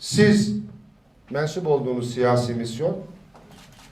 Siz mensup olduğunuz siyasi misyon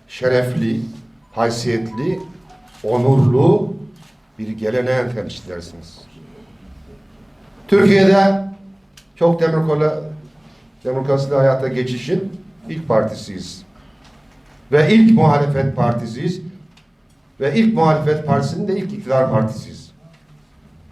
şerefli, haysiyetli, onurlu bir geleneğin temsilcilerisiniz. Türkiye'de çok demokrala, demokrasili hayata geçişin ilk partisiyiz. Ve ilk muhalefet partisiyiz. Ve ilk muhalefet partisinin de ilk iktidar partisiyiz.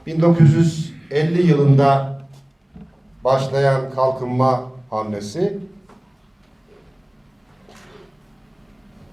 1950 yılında başlayan kalkınma hamlesi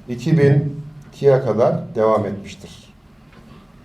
2002'ye kadar devam etmiştir.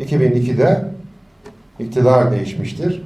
2002'de iktidar değişmiştir.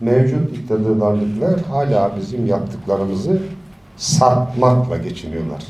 Mevcut iktidarlıklar hala bizim yaptıklarımızı satmakla geçiniyorlar.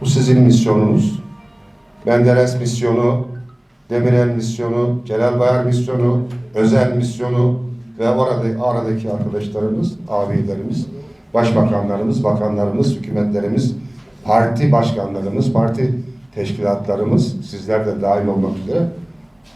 Bu sizin misyonunuz. Menderes misyonu, Demirel misyonu, Celal Bayar misyonu, Özel misyonu ve orada aradaki arkadaşlarımız, abilerimiz, başbakanlarımız, bakanlarımız, hükümetlerimiz, parti başkanlarımız, parti teşkilatlarımız, sizler de dahil olmak üzere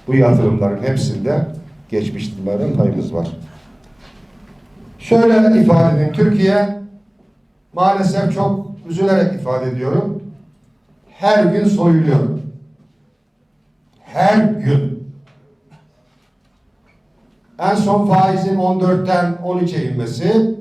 bu yatırımların hepsinde geçmişlerin payımız var. Şöyle ifade edeyim, Türkiye maalesef çok üzülerek ifade ediyorum. Her gün soyuluyor. Her gün. En son faizin 14'ten 13'e inmesi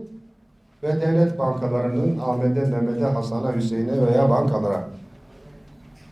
ve devlet bankalarının Ahmet'e, Mehmet'e, Hasan'a, Hüseyin'e veya bankalara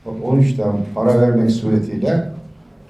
13'ten para vermek suretiyle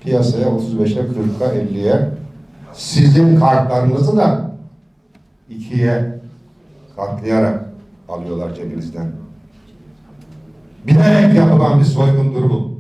piyasaya 35'e, 40'a, 50'ye sizin kartlarınızı da ikiye katlayarak alıyorlar cebinizden. Bilerek yapılan bir soygundur bu.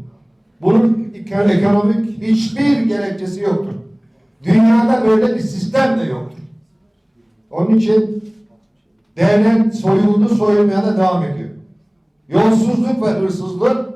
Bunun ekonomik hiçbir gerekçesi yoktur. Dünyada böyle bir sistem de yoktur. Onun için devlet soyuldu soyulmaya da devam ediyor. Yolsuzluk ve hırsızlık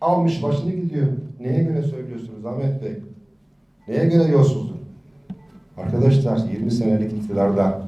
almış başını gidiyor. Neye göre söylüyorsunuz Ahmet Bey? Neye göre yolsuzluk? Arkadaşlar 20 senelik iktidarda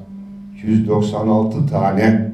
196 tane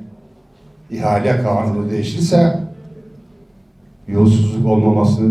ihale kanunu değişirse yolsuzluk olmaması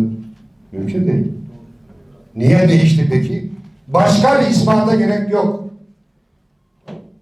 mümkün değil. Niye değişti peki? Başka bir ispata gerek yok.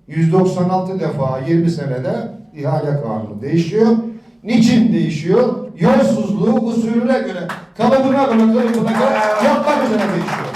196 defa 20 senede ihale kanunu değişiyor. Niçin değişiyor? Yolsuzluğu usulüne göre, kalıbına göre, kalıbına göre yapmak üzere değişiyor.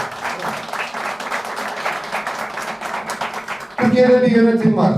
Türkiye'de bir yönetim var.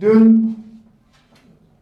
Dün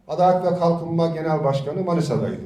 Adalet ve Kalkınma Genel Başkanı Manisa'daydı.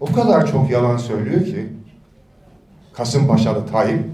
O kadar çok yalan söylüyor ki Kasımpaşalı Tayyip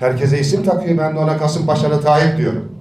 herkese isim takıyor ben de ona Kasımpaşalı Tayyip diyorum.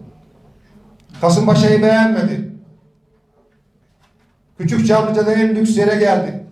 Kasımpaşa'yı beğenmedi. Küçük Çamlıca'da en lüks yere geldi.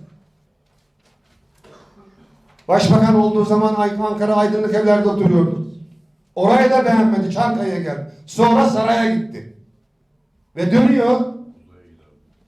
Başbakan olduğu zaman Ankara Aydınlık evlerde oturuyordu. Orayı da beğenmedi. Çankaya'ya geldi. Sonra saraya gitti. Ve dönüyor.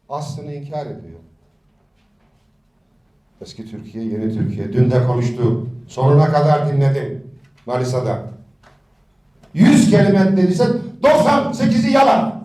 Aslını inkar ediyor. Eski Türkiye, yeni Türkiye. Dün de konuştu. Sonuna kadar dinledim. Manisa'da. Yüz kelime dediyse 98'i yalan.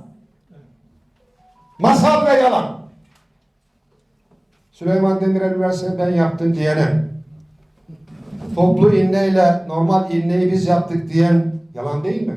Masal ve yalan. Süleyman Demirel verse ben yaptım diyene. Toplu inneyle normal inneyi biz yaptık diyen yalan değil mi?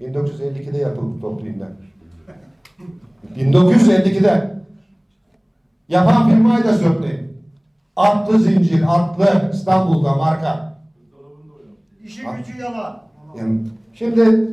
1952'de yapıldı toplu inne. 1952'de yapan firmayı da söyleyin. Atlı zincir, atlı İstanbul'da marka. İşi gücü yalan. Yani şimdi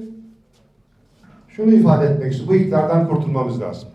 şunu ifade etmek istiyorum. Bu iktidardan kurtulmamız lazım.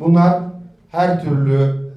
Bunlar her türlü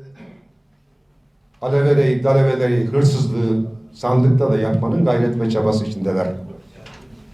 alevereyi, dalavereyi, hırsızlığı sandıkta da yapmanın gayret ve çabası içindeler.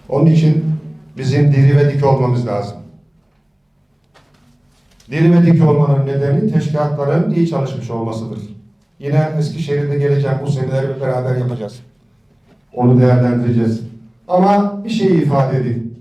Onun için bizim diri ve dik olmamız lazım. Diri ve dik olmanın nedeni teşkilatların iyi çalışmış olmasıdır. Yine Eskişehir'de geleceğim bu semineri beraber yapacağız. Onu değerlendireceğiz. Ama bir şey ifade edeyim.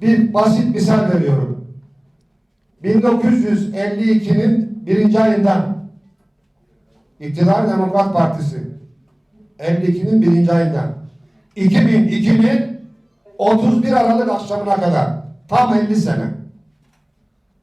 Bir basit misal veriyorum. 1952'nin birinci ayından İktidar Demokrat Partisi 52'nin birinci ayından 2002'nin 31 Aralık akşamına kadar tam 50 sene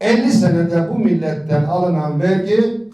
50 senede bu milletten alınan vergi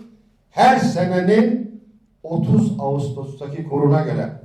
her senenin 30 Ağustos'taki kuruna göre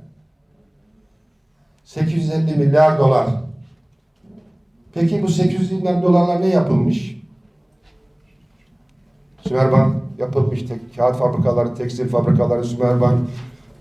850 milyar dolar. Peki bu 850 milyar dolarlar ne yapılmış? Sümerbank yapılmış, tek, kağıt fabrikaları, tekstil fabrikaları, Sümerbank,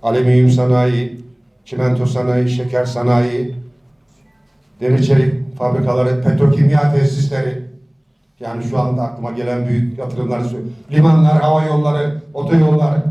alüminyum sanayi, çimento sanayi, şeker sanayi, demir çelik fabrikaları, petrokimya tesisleri. Yani şu anda aklıma gelen büyük söylüyorum. Limanlar, hava yolları, otoyolları.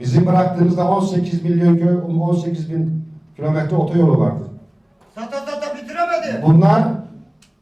Bizim bıraktığımızda 18 milyon kilo, 18 bin kilometre otoyolu vardı. Sata sata bitiremedi. Bunlar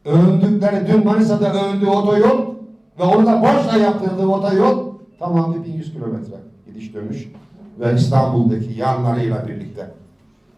övündükleri, dün Manisa'da övündüğü otoyol ve onu da borçla yaptırdığı otoyol tamamı 1100 kilometre gidiş dönüş ve İstanbul'daki yanlarıyla birlikte.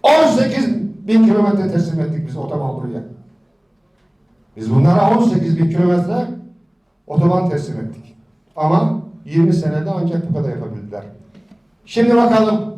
18 bin kilometre teslim ettik biz otoban buraya. Biz bunlara 18 bin kilometre otoban teslim ettik. Ama 20 senede ancak bu kadar yapabildiler. Şimdi bakalım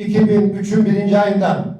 2003'ün birinci ayından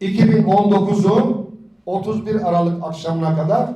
2019'un 31 Aralık akşamına kadar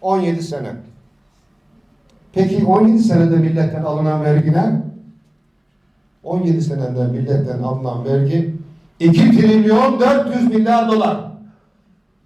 17 sene. Peki 17 senede milletten alınan vergi ne? 17 senede milletten alınan vergi 2 trilyon 400 milyar dolar.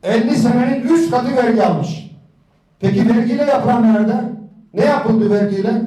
50 senenin 3 katı vergi almış. Peki vergiyle yapılan nerede? Ne yapıldı vergiyle?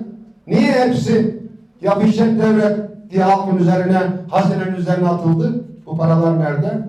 Niye hepsi yapışacak devlet diye halkın üzerine, hazinenin üzerine atıldı? Bu paralar nerede?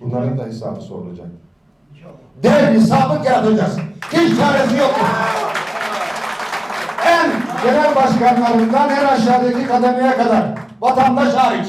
Bunların da hesabı sorulacak. Dev hesabı yaratacağız. Hiç çaresi yok. En genel başkanlarından en aşağıdaki kademeye kadar vatandaş hariç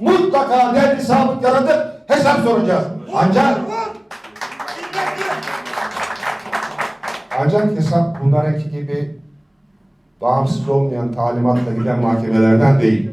mutlaka dev hesabı yaratıp hesap soracağız. Ancak ancak hesap bunlarınki gibi bağımsız olmayan talimatla giden mahkemelerden değil.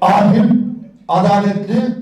Adil, adaletli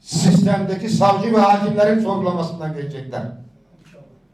sistemdeki savcı ve hakimlerin sorgulamasından geçecekler.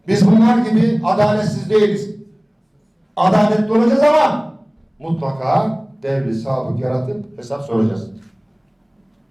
Biz bunlar gibi adaletsiz değiliz. Adaletli olacağız ama mutlaka devri sabık yaratıp hesap soracağız.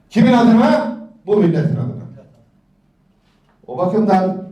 Kimin adına? Bu milletin adına. O bakımdan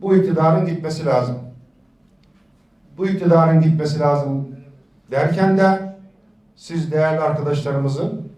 bu iktidarın gitmesi lazım. Bu iktidarın gitmesi lazım derken de siz değerli arkadaşlarımızın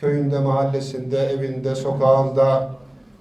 köyünde, mahallesinde, evinde, sokağında,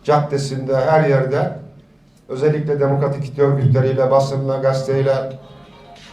caddesinde, her yerde özellikle demokratik kitle örgütleriyle, basınla, gazeteyle,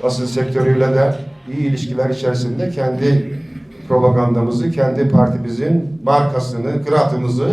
basın sektörüyle de iyi ilişkiler içerisinde kendi propagandamızı, kendi partimizin markasını, kıratımızı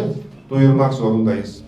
duyurmak zorundayız.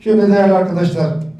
Şimdi değerli arkadaşlar,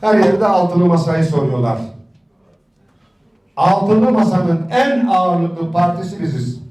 her yerde altılı masayı soruyorlar. Altılı masanın en ağırlıklı partisi biziz.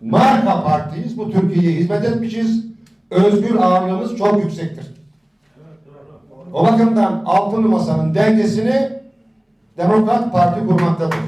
Marka partiyiz. Bu Türkiye'ye hizmet etmişiz. Özgür ağırlığımız çok yüksektir. O bakımdan altılı masanın dengesini Demokrat Parti kurmaktadır.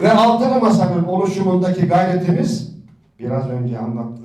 Ve altılı masanın oluşumundaki gayretimiz biraz önce anlattığım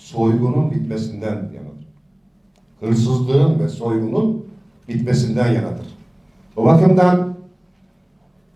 soygunun bitmesinden yanadır. Hırsızlığın ve soygunun bitmesinden yanadır. O bakımdan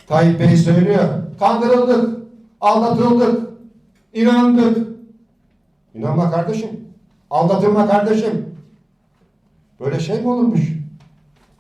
Tayyip Bey söylüyor. Kandırıldık, aldatıldık, inandık. İnanma kardeşim. Aldatılma kardeşim. Böyle şey mi olurmuş?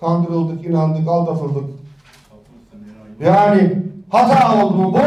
Kandırıldık, inandık, aldatıldık. Yani hata oldu mu bu?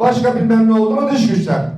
Başka bilmem ne oldu mu dış güçler.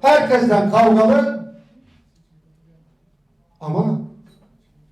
Herkesten kavgalı ama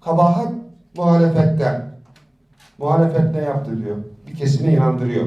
kabahat muhalefette. Muhalefet ne yaptı diyor. Bir kesimi inandırıyor.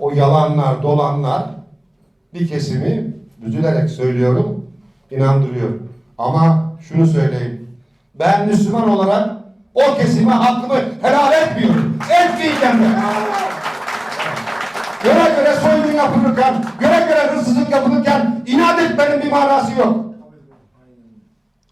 O yalanlar, dolanlar bir kesimi üzülerek söylüyorum inandırıyor. Ama şunu söyleyeyim. Ben Müslüman olarak o kesime hakkımı helal etmiyorum. Etmeyeceğim de. Göre göre soygun yapılırken, göre göre hırsızlık yapılırken inat etmenin bir manası yok.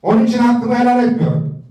Onun için hakkımı helal etmiyorum.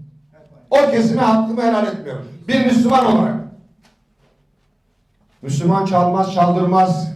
O kesime hakkımı helal etmiyorum. Bir Müslüman olarak. Müslüman çalmaz, çaldırmaz.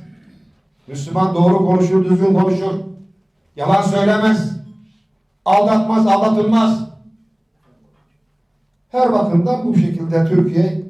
Müslüman doğru konuşur, düzgün konuşur. Yalan söylemez. Aldatmaz, aldatılmaz. Her bakımdan bu şekilde Türkiye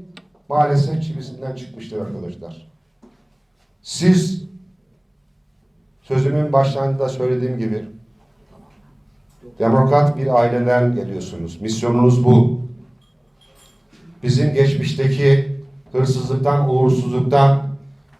maalesef çivisinden çıkmıştır arkadaşlar. Siz sözümün başlangıcında söylediğim gibi demokrat bir aileden geliyorsunuz. Misyonunuz bu. bizim geçmişteki hırsızlıktan, uğursuzluktan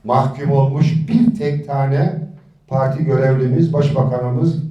mahkum olmuş bir tek tane parti görevlimiz, başbakanımız,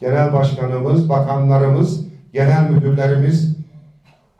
genel başkanımız, bakanlarımız, genel müdürlerimiz,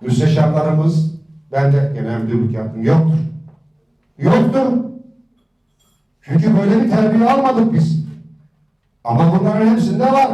müsteşarlarımız, ben de genel müdürlük yaptım, yoktur. Yoktur. Çünkü böyle bir terbiye almadık biz. Ama bunların hepsinde var.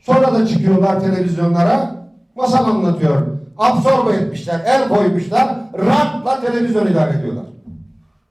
Sonra da çıkıyorlar televizyonlara, masal anlatıyor. Absorbe etmişler, el koymuşlar, rantla televizyon idare ediyorlar.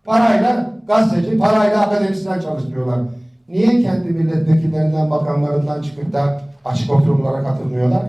Parayla gazeteci, parayla akademisyen çalıştırıyorlar. Niye kendi milletvekillerinden, bakanlarından çıkıp da açık oturumlara katılmıyorlar?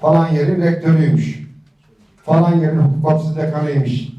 Falan yerin rektörüymüş. Falan yerin hukuk fakültesi dekanıymış.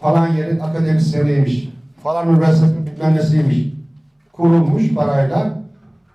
Falan yerin akademisyeniymiş. Falan üniversitenin bilmem. Kurulmuş parayla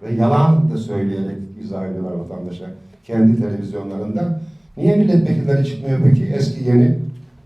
ve yalan da söyleyerek izah ediyorlar vatandaşa kendi televizyonlarında. Niye milletvekilleri çıkmıyor peki eski yeni?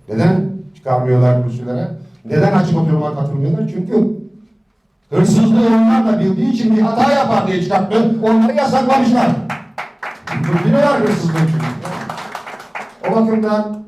Neden çıkarmıyorlar kürsülere? Neden açık oturuma katılmıyorlar? Çünkü hırsızlığı onlar da bildiği için bir hata yapar diye çıkartmıyor. Onları yasaklamışlar. Biliyorlar hırsızlığı çünkü. O bakımdan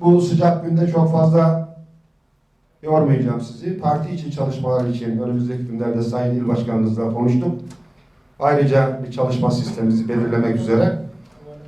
bu sıcak günde çok fazla yormayacağım sizi. Parti için çalışmalar için önümüzdeki günlerde Sayın İl Başkanımızla konuştuk. Ayrıca bir çalışma sistemimizi belirlemek üzere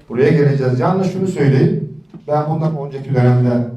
buraya geleceğiz. Yalnız şunu söyleyeyim. Ben bundan önceki dönemde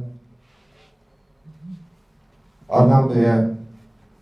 Adnan Bey'e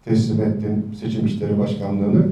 teslim ettim seçim işleri başkanlığını.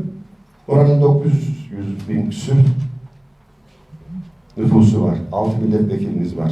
Oranın 900 bin küsür nüfusu var. 6 milletvekilimiz var.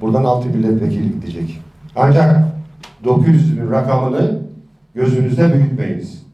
Buradan 6 milletvekili gidecek. Ancak 900 bin rakamını gözünüzde büyütmeyiniz.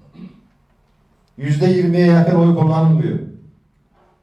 Yüzde yirmiye yakın oy kullanılmıyor.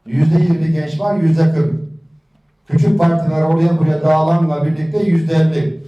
Yüzde yirmi genç var, yüzde kırk. Küçük partiler oraya buraya dağılanla birlikte yüzde elli.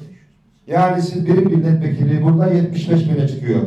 Yani siz bir milletvekili burada 75 bine çıkıyor.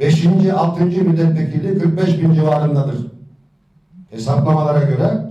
Beşinci, altıncı milletvekili 45 bin civarındadır. Hesaplamalara göre.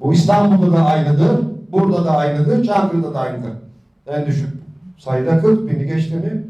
Bu İstanbul'da da aynıdır, burada da aynıdır, Çankırı'da da aynıdır. En düşük sayıda 40 bini geçti mi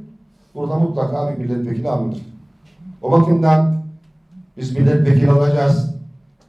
burada mutlaka bir milletvekili alınır. O bakımdan biz milletvekili alacağız.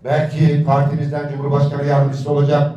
Belki partimizden Cumhurbaşkanı yardımcısı olacak.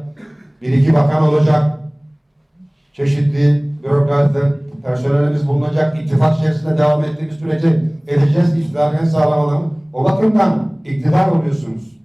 Bir iki bakan olacak. Çeşitli bürokratlar, personelimiz bulunacak. İttifak içerisinde devam ettiğimiz sürece edeceğiz. İktidarın en sağlam alanı. O bakımdan iktidar oluyorsunuz.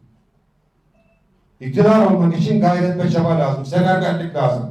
İktidar olmak için gayret ve çaba lazım. Seferberlik lazım.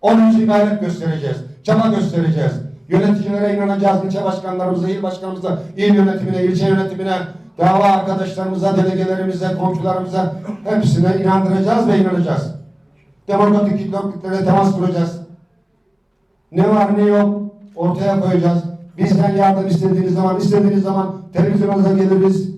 Onun için gayret göstereceğiz. Çaba göstereceğiz. Yöneticilere inanacağız. İlçe başkanlarımıza, il başkanımıza, il yönetimine, ilçe yönetimine, dava arkadaşlarımıza, delegelerimize, komşularımıza hepsine inandıracağız ve inanacağız. Demokratik kitlere temas kuracağız. Ne var ne yok ortaya koyacağız. Bizden yardım istediğiniz zaman, istediğiniz zaman televizyonunuza geliriz.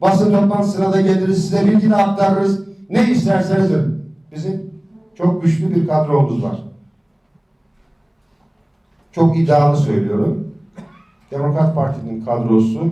Basın toplantısına da geliriz. Size bilgi de aktarırız. Ne isterseniz. Bizim çok güçlü bir kadromuz var. Çok iddialı söylüyorum. Demokrat Parti'nin kadrosu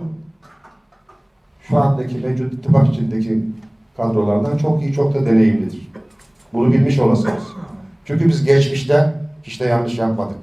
şu andaki mevcut ittifak içindeki kadrolardan çok iyi, çok da deneyimlidir. Bunu bilmiş olasınız. Çünkü biz geçmişte hiç de yanlış yapmadık.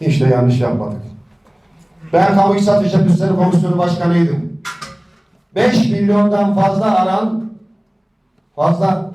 Hiç de yanlış yapmadık. Ben Kamu İktisat Teşebbüsleri Komisyonu Başkanıydım. 5 milyondan fazla aran, fazla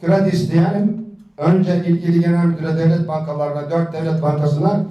kredi isteyen önce ilgili genel müdüre devlet bankalarına, dört devlet bankasına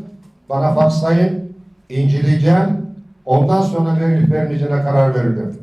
bana fakslayın, inceleyeceğim, ondan sonra verilip verilmeyeceğine karar verirdim.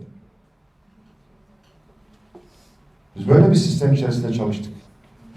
Biz böyle bir sistem içerisinde çalıştık.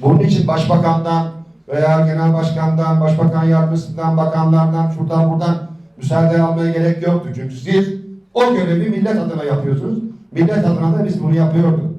Bunun için başbakandan veya genel başkandan, başbakan yardımcısından, bakanlardan, şuradan buradan müsaade almaya gerek yoktu. Çünkü siz o görevi millet adına yapıyorsunuz. Millet adına da biz bunu yapıyorduk.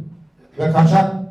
Ve kaçak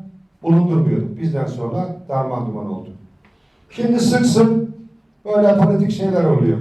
bulundurmuyorduk. Bizden sonra darman duman oldu. Şimdi sık sık böyle politik şeyler oluyor.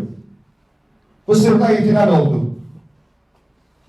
Mısır'da ihtilal oldu.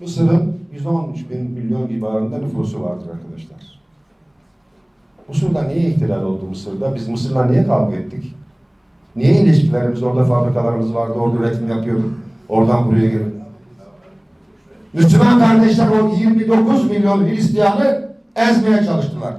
Mısır'ın 113 bin milyon civarında nüfusu vardır arkadaşlar. Mısır'da niye ihtilal oldu Mısır'da? Biz Mısır'la niye kavga ettik? Niye ilişkilerimiz, orada fabrikalarımız vardı, orada üretim yapıyorduk, oradan buraya gelip. Müslüman kardeşler o 29 milyon Hristiyanı ezmeye çalıştılar.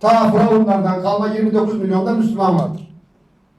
Ta Firavunlardan kalma 29 milyonda Müslüman vardır.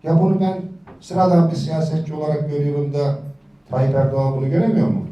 Ya bunu ben sıradan bir siyasetçi olarak görüyorum da Tayyip Erdoğan bunu göremiyor mu?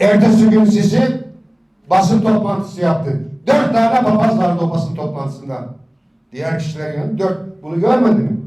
Ertesi gün sizi basın toplantısı yaptı. Dört tane papaz vardı o basın toplantısında. Diğer kişilerin yanında dört. Bunu görmedi mi?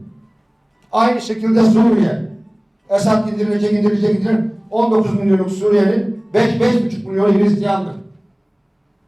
Aynı şekilde Suriye. Esad indirilecek, indirilecek, indirilecek. 19 milyonluk Suriye'nin 5-5,5 milyonu Hristiyandır.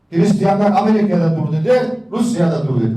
Hristiyanlar Amerika'da dur dedi, Rusya'da dur dedi.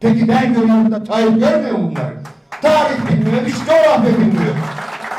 Peki ben görüyorum da Tayyip görmüyor mu bunları? Tarih bilmiyor, hiç coğrafya bilmiyor.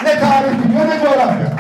Ne tarih biliyor ne coğrafya.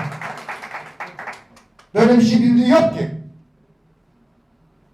Böyle bir şey bildiği yok ki.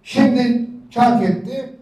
Şimdi çark etti,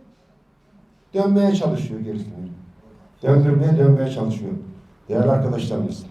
dönmeye çalışıyor gerisini. Döndürmeye dönmeye çalışıyor. Değerli arkadaşlarımız,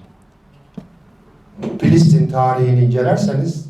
Filistin tarihini incelerseniz,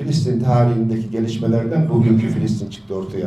Filistin tarihindeki gelişmelerden bugünkü Filistin çıktı ortaya.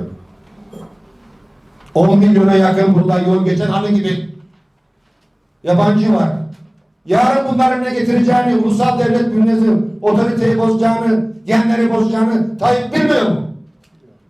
10 milyona yakın buradan yol geçen anı gibi yabancı var. Yarın bunların ne getireceğini, ulusal devlet bünyesinin otoriteyi bozacağını, genleri bozacağını Tayyip bilmiyor mu?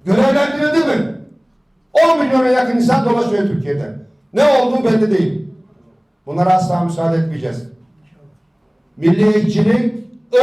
Görevlendirildi mi? 10 milyona yakın insan dolaşıyor Türkiye'de. Ne olduğu belli değil. Bunlara asla müsaade etmeyeceğiz. Milliyetçilik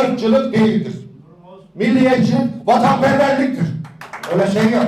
ırkçılık değildir. Milliyetçilik vatanperverliktir. Öyle şey yok.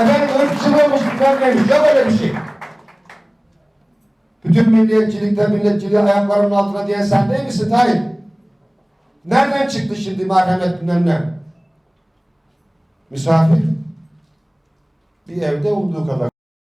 Efendim ırkçılığımız bilmem neymiş. Yok öyle bir şey. Bütün milliyetçilikte milletçiliği ayaklarının altına diyen sen değil misin Tayyip? Nereden çıktı şimdi merhamet bilmem ne? Misafir bir evde olduğu kadar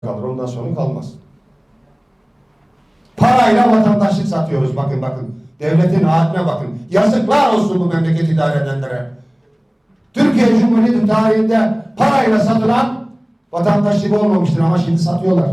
kalır. Ondan sonra kalmaz. Parayla vatandaşlık satıyoruz. Bakın bakın. Devletin haline bakın. Yazıklar olsun bu memleket idare edenlere. Türkiye Cumhuriyeti tarihinde parayla satılan vatandaşlık olmamıştır ama şimdi satıyorlar.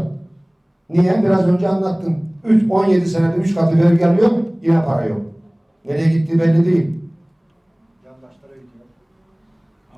Niye? Biraz önce anlattım. 3, 17 senede 3 katı vergi alıyor, yine para yok. Nereye gittiği belli değil.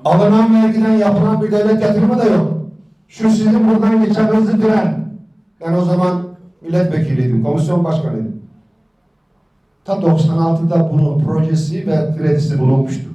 Alınan vergiden yapılan bir devlet yatırımı da yok. Şu sizin buradan geçen hızlı tren. Ben o zaman milletvekiliydim, komisyon başkanıydım. Ta 96'da bunun projesi ve kredisi bulunmuştu.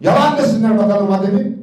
Yalan desinler bakalım hadi mi?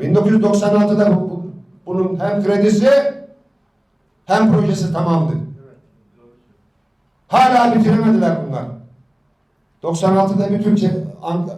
1996'da bu, bu- bunun hem kredisi hem projesi tamamdı. Hala bitiremediler bunlar. 96'da bütün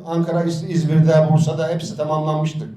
Ankara, İz- İzmir'de, Bursa'da hepsi tamamlanmıştı.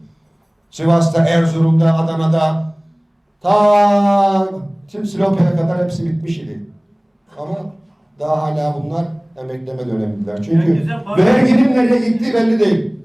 Sivas'ta, Erzurum'da, Adana'da ta tüm Silopi'ye kadar hepsi bitmiş idi. Ama daha hala bunlar emekleme dönemindeler. Çünkü para- verginin nereye gittiği belli değil.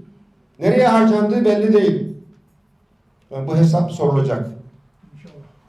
Nereye harcandığı belli değil. Yani bu hesap sorulacak.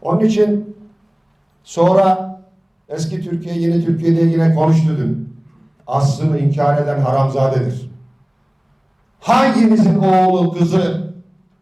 Onun için sonra eski Türkiye, yeni Türkiye'de yine konuştu dün. Aslını inkar eden haramzadedir. Hangimizin oğlu, kızı,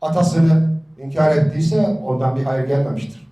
atasını inkar ettiyse ondan bir hayır gelmemiştir.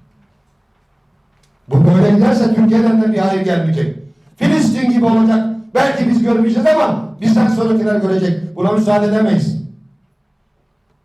Bu böyle giderse Türkiye'den de bir hayır gelmeyecek. Filistin gibi olacak. Belki biz görmeyeceğiz ama bizden sonrakiler görecek. Buna müsaade edemeyiz.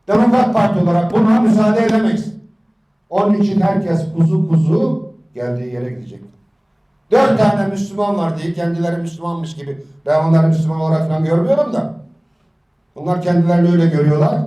Demokrat Parti olarak buna müsaade edemeyiz. Onun için herkes kuzu kuzu geldiği yere gidecek. Dört tane Müslüman var diye kendileri Müslümanmış gibi. Ben onları Müslüman olarak falan görmüyorum da. Bunlar kendilerini öyle görüyorlar.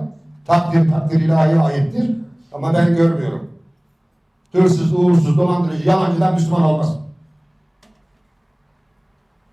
Takdir takdir ilahi ayettir. Ama ben görmüyorum. Hırsız, uğursuz, dolandırıcı, yalancıdan Müslüman olmaz.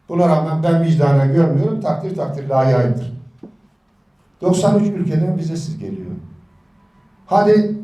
Buna rağmen ben vicdanen görmüyorum. Takdir takdir ayettir. 93 ülkeden vizesiz geliyor. Hadi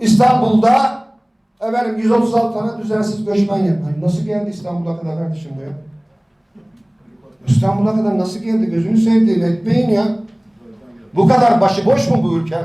İstanbul'da efendim 136 tane düzensiz göçmen yapmayın. Nasıl geldi İstanbul'a kadar kardeşim ya? İstanbul'a kadar nasıl geldi? Gözünü sevdiğin etmeyin ya. Bu kadar başıboş mu bu ülke?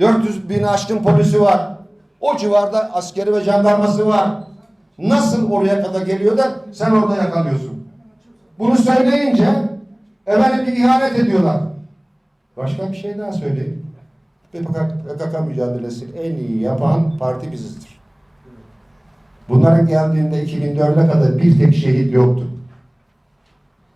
400 bin aşkın polisi var. O civarda askeri ve jandarması var. Nasıl oraya kadar geliyor da sen orada yakalıyorsun? Bunu söyleyince efendim bir ihanet ediyorlar. Başka bir şey daha söyleyeyim. PKK, mücadelesi en iyi yapan parti bizizdir. Bunların geldiğinde 2004'e kadar bir tek şehit yoktu.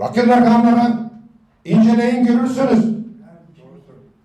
Bakın rakamlara, inceleyin görürsünüz.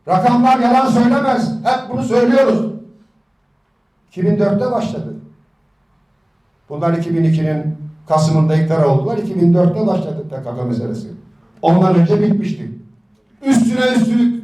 Rakamlar yalan söylemez. Hep bunu söylüyoruz. 2004'te başladı. Bunlar 2002'nin Kasım'ında iktidar oldular. 2004'te başladı PKK meselesi. Ondan önce bitmişti. Üstüne üstlük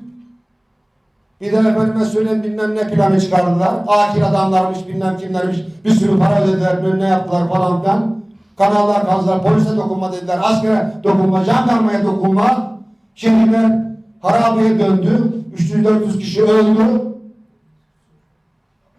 bir de efendime söyleyeyim bilmem ne planı çıkardılar. Akil adamlarmış bilmem kimlermiş. Bir sürü para ödediler ne yaptılar falan filan. Kanallar kazdılar. Polise dokunma dediler. Askere dokunma. Jandarmaya dokunma. Şehirler harabeye döndü. 300-400 kişi öldü.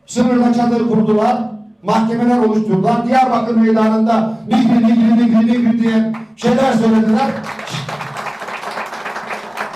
Sınırda çadır kurdular. Mahkemeler oluşturdular. Diyarbakır meydanında nigri nigri nigri nigri diye şeyler söylediler.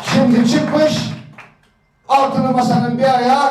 Şimdi çıkmış altını masanın bir ayağı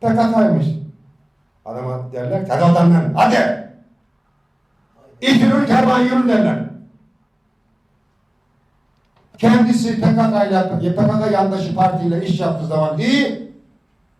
PKK'ymış. Adama derler ki hadi adamlar hadi. İt yürür kervan yürür derler. Kendisi PKK ile PKK yandaşı partiyle iş yaptığı zaman iyi,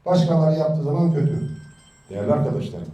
başkaları yaptığı zaman kötü. Değerli arkadaşlarım,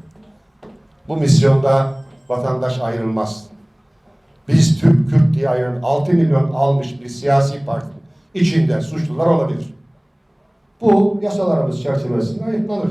bu misyonda vatandaş ayrılmaz. Biz Türk, Kürt diye ayrılan 6 milyon almış bir siyasi parti içinde suçlular olabilir. Bu yasalarımız çerçevesinde ayıklanır.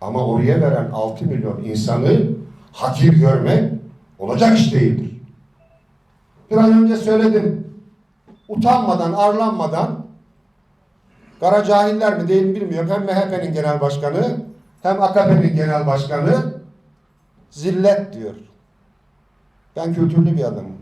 Ama oraya veren 6 milyon insanı hakir görmek olacak iş değildir. Biraz önce söyledim. Utanmadan, arlanmadan kara cahiller mi değil mi bilmiyorum. Hem MHP'nin genel başkanı hem AKP'nin genel başkanı zillet diyor. Ben kültürlü bir adamım.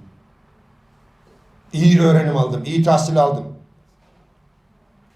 İyi öğrenim aldım, iyi tahsil aldım.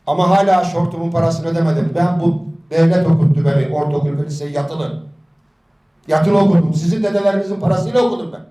Ama hala şortumun parasını ödemedim. Ben bu devlet okuttu beni. Ortaokul ve lise yatılı. Yatılı okudum. Sizin dedelerinizin parasıyla okudum ben.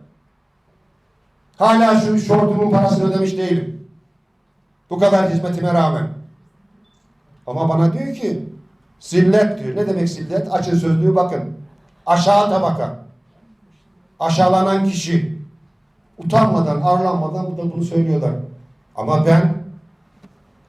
Hala şu şortumun parasını ödemiş değilim. Bu kadar hizmetime rağmen. Ama bana diyor ki zillet diyor. Ne demek zillet? Açın sözlüğü bakın. Aşağı tabaka. Aşağılanan kişi. Utanmadan, arlanmadan bu da bunu söylüyorlar. Ama ben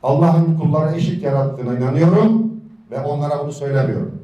Allah'ın kulları eşit yarattığına inanıyorum ve onlara bunu söylemiyorum.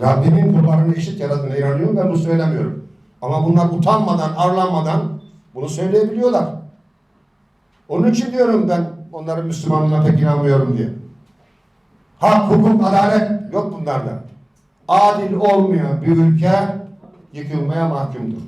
Rabbimin kullarını eşit yarattığına inanıyorum ve bunu söylemiyorum. Ama bunlar utanmadan, arlanmadan bunu söyleyebiliyorlar. Onun için diyorum ben onların Müslümanlığına pek inanmıyorum diye. Hak, hukuk, adalet yok bunlarda. Adil olmayan bir ülke yıkılmaya mahkumdur.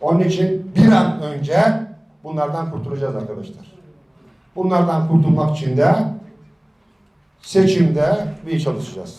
Onun için bir an önce bunlardan kurtulacağız arkadaşlar. Bunlardan kurtulmak için de seçimde bir çalışacağız.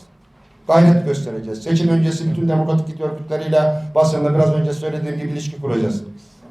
Gayret göstereceğiz. Seçim öncesi bütün demokratik örgütleriyle basında biraz önce söylediğim gibi ilişki kuracağız.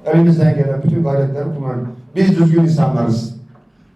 Elimizden gelen bütün gayretleri kullanalım. Biz düzgün insanlarız.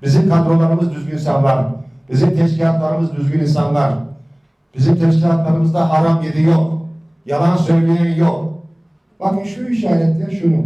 Bizim kadrolarımız düzgün insanlar. Bizim teşkilatlarımız düzgün insanlar. Bizim teşkilatlarımızda haram yedi yok. Yalan söyleyen yok. Bakın şu işaretler şunu.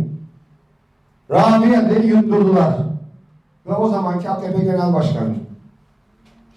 Rabia diye yutturdular. Ve o zamanki AKP Genel Başkanı.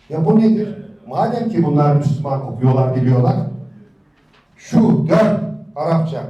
Ya bu nedir? Madem ki bunlar Müslüman okuyorlar, biliyorlar. Şu dört Arapça.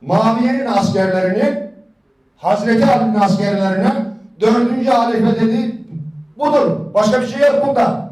Maviye'nin askerlerinin Hazreti Ali'nin askerlerine dördüncü halife dedi budur. Başka bir şey yok bunda.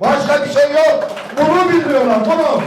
Başka bir şey yok. Bunu bilmiyorlar, bunu.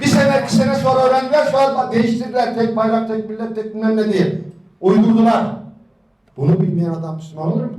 Bir sene, iki sene sonra öğrendiler, sonra değiştirdiler. Tek bayrak, tek millet, tek bilmem ne diye. Uydurdular. Bunu bilmeyen adam Müslüman olur mu?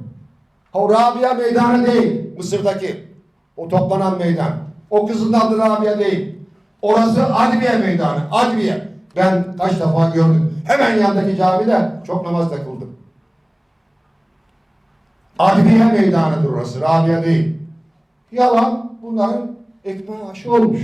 Ha Rabia meydanı değil, Mısır'daki. O toplanan meydan. O kızın adı Rabia değil. Orası Adviye meydanı, Adviye. Ben kaç defa gördüm. Hemen yandaki camide çok namaz da kıldım. Adviye meydanıdır orası, Rabia değil. Yalan bunların ekmeği aşı olmuş.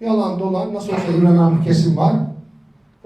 Yalan dolan nasıl olsa inanan bir kesim var.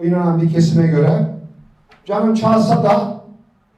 O inanan bir kesime göre canım çalsa da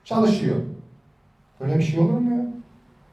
çalışıyor. Böyle bir şey olur mu ya?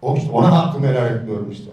O işte ona hakkımı helal etmiyorum işte.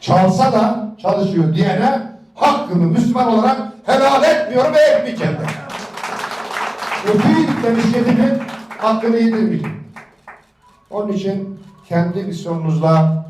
Çalsa da çalışıyor diyene hakkımı Müslüman olarak helal etmiyorum ve etmeyeceğim de. Öpüyük demiş yedimin hakkını yedirmeyeceğim. Onun için kendi misyonunuzla,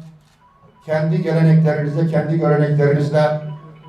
kendi geleneklerinizle, kendi göreneklerinizle,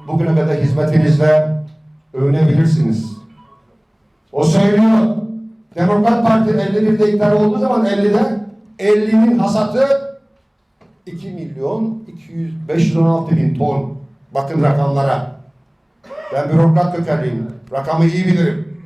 bugüne kadar hizmetinizle övünebilirsiniz. O söylüyor. Demokrat Parti 51'de iktidar olduğu zaman 50'de 50'nin hasatı 2 milyon 200 516 bin ton. Bakın rakamlara. Ben bürokrat kökenliyim. Rakamı iyi bilirim.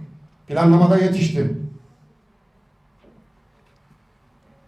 Planlamada yetiştim.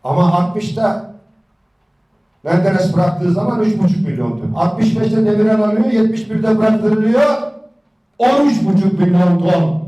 Ama 60'ta Menderes bıraktığı zaman 3,5 milyon ton. 65'te Demirel alıyor, 71'de bıraktırılıyor 13,5 milyon ton.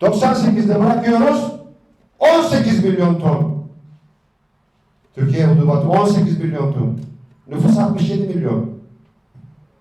98'de bırakıyoruz 18 milyon ton. Türkiye hudubatı 18 milyon ton. Nüfus 67 milyon.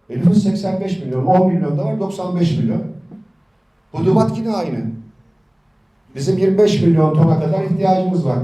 E nüfus 85 milyon. 10 milyon da var 95 milyon. Hudubat yine aynı. Bizim 25 milyon tona kadar ihtiyacımız var.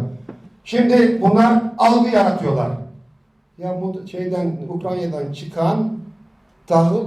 Şimdi bunlar algı yaratıyorlar. Ya bu şeyden Ukrayna'dan çıkan tahıl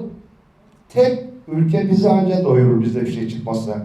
tek ülke bizi ancak doyurur bizde bir şey çıkmazsa.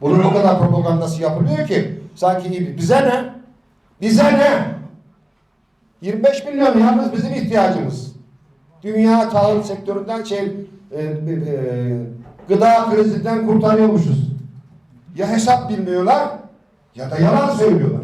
Bunun o kadar propagandası yapılıyor ki sanki iyi- bize ne? Bize ne? 25 milyon yalnız bizim ihtiyacımız. Dünya tahıl sektöründen şey e, e, gıda krizinden kurtarıyormuşuz. Ya hesap bilmiyorlar ya da yalan söylüyorlar.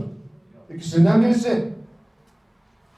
İkisinden birisi.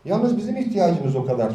Yalnız bizim ihtiyacımız o kadar.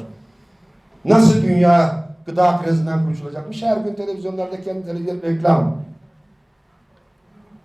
Nasıl dünya gıda krizinden kurtulacakmış? Her gün televizyonlarda kendi televizyon reklam.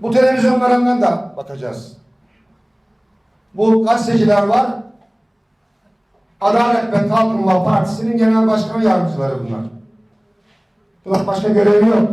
Bu televizyonlarından da bakacağız. Bu gazeteciler var. Adalet ve Kalkınma Partisi'nin genel başkan yardımcıları bunlar. Bunlar başka görevi yok.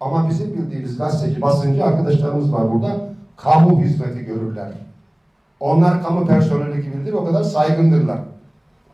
Ama bizim bildiğimiz gazeteci, basıncı arkadaşlarımız var burada. Kamu hizmeti görürler. Onlar kamu personeli gibidir, o kadar saygındırlar.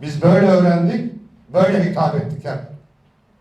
Biz böyle öğrendik, böyle hitap ettik hep.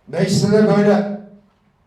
Mecliste de böyle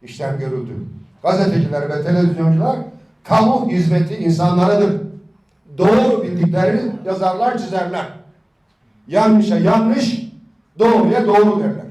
işlem görüldü. Gazeteciler ve televizyoncular kamu hizmeti insanlarıdır. Doğru bildiklerini yazarlar, çizerler. Yanlışa yanlış, doğruya doğru derler.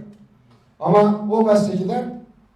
Ama o gazeteciler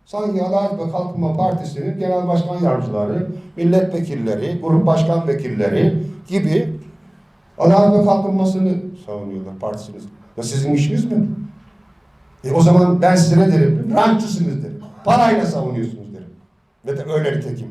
sanki Adalet ve Kalkınma Partisi'nin genel başkan yardımcıları, milletvekilleri, grup başkan vekilleri gibi Ve Kalkınmasını savunuyorlar partisiniz. Ya sizin işiniz mi? E o zaman ben size ne derim? Rantçısınız derim. Parayla savunuyorsunuz derim. Ve de öyle nitekim.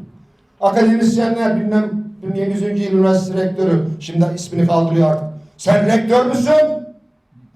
Akademisyenler bilmem bilmem 100. yıl üniversite rektörü şimdi ismini kaldırıyor artık. Sen rektör müsün?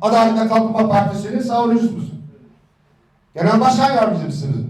Adalet ve Kalkınma Partisi'nin savunucusu musun? Genel başkan yardımcısınız.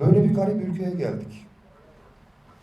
Böyle bir garip ülkeye geldik.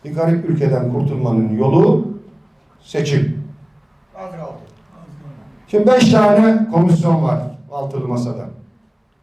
Bir garip ülkeden kurtulmanın yolu seçim. Az kaldı. Şimdi beş tane komisyon var altılı masada.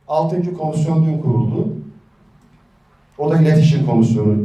Altıncı komisyon dün kuruldu. O da iletişim komisyonu,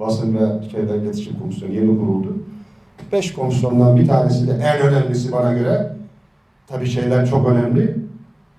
basın ve şeyler iletişim komisyonu yeni kuruldu. Beş komisyondan bir tanesi de en önemlisi bana göre. Tabii şeyler çok önemli.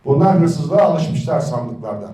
Bunlar hırsızlığa alışmışlar sandıklarda.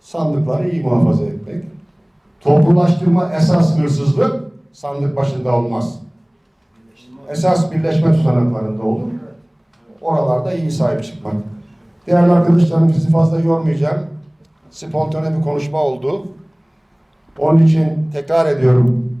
Sandıkları iyi muhafaza etmek. Toplulaştırma esas hırsızlık sandık başında olmaz. Esas birleşme tutanaklarında olur. Oralarda iyi sahip çıkmak. Değerli arkadaşlarım sizi fazla yormayacağım. Spontane bir konuşma oldu. Onun için tekrar ediyorum.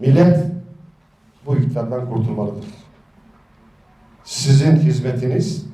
Millet bu iktidardan kurtulmalıdır. Sizin hizmetiniz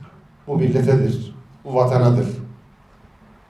bu milletedir, bu vatanadır.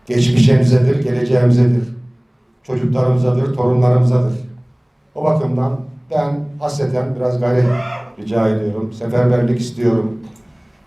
Geçmişimizedir, geleceğimizedir. Çocuklarımızadır, torunlarımızadır. O bakımdan ben hasreten biraz gayret rica ediyorum. Seferberlik istiyorum.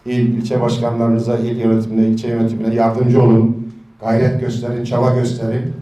İl, ilçe başkanlarınıza, il yönetimine, ilçe yönetimine yardımcı olun. Gayret gösterin, çaba gösterin.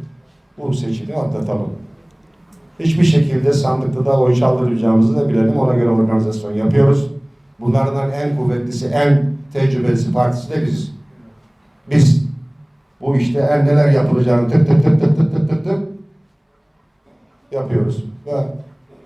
Bu seçimi atlatalım. Hiçbir şekilde sandıkta da oy çaldıracağımızı da bilelim. Ona göre organizasyon yapıyoruz. Bunlardan en kuvvetlisi, en tecrübelisi partisi de biz. Biz bu işte en neler yapılacağını tık tık tık tık tık tık tık yapıyoruz. Ve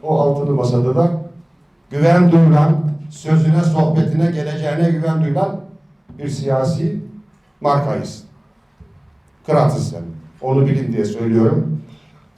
o altılı masada da güven duyulan, sözüne, sohbetine, geleceğine güven duyulan bir siyasi markayız. Kıratız yani. Onu bilin diye söylüyorum.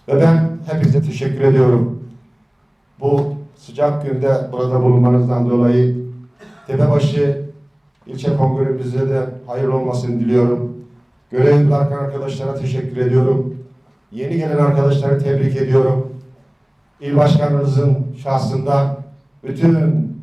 Ve ben hepinize teşekkür ediyorum. Bu sıcak günde burada bulunmanızdan dolayı Tepebaşı ilçe kongremizde de hayırlı olmasını diliyorum. Görevli arkadaşlara teşekkür ediyorum. Yeni gelen arkadaşları tebrik ediyorum. İl başkanımızın şahsında bütün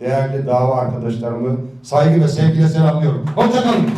değerli dava arkadaşlarımı saygı ve sevgiyle selamlıyorum. Hoşçakalın.